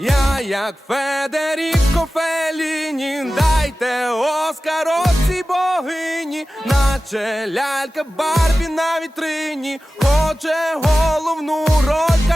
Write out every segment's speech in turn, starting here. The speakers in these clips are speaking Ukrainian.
Я як Федеріко Феліні, дайте Оскаровці богині, наче лялька Барбі на вітрині, хоче головну роль в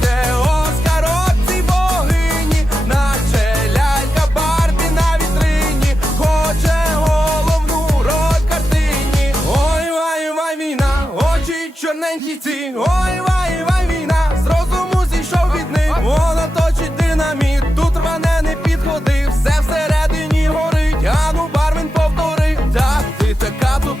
очі ой, вай, вай, війна, з розуму зійшов від них. Вона точить динаміт, тут рване не підходи, все всередині горить, а ну бармен повтори. Так, ти така тут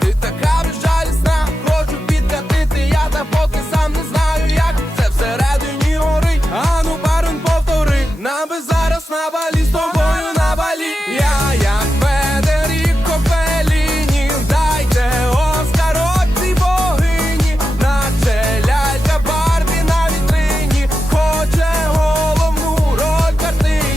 ти така безжалісна, хочу підкатити, я та поки сам не знаю, як це всередині горить. А ну бармен повтори, нам би зараз на балі з тобою на балі. Я як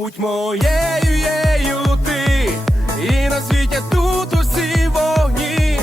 Будь моєю єю ти, і на світі тут усі вогні.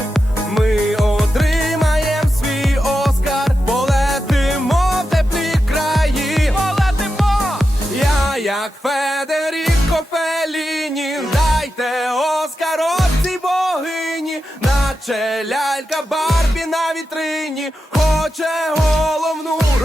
Ми отримаєм свій Оскар, полетимо в теплі краї. Полетимо! Я як Федеріко Феліні, дайте Оскаровці богині, наче лялька Барбі на вітрині, хоче голову.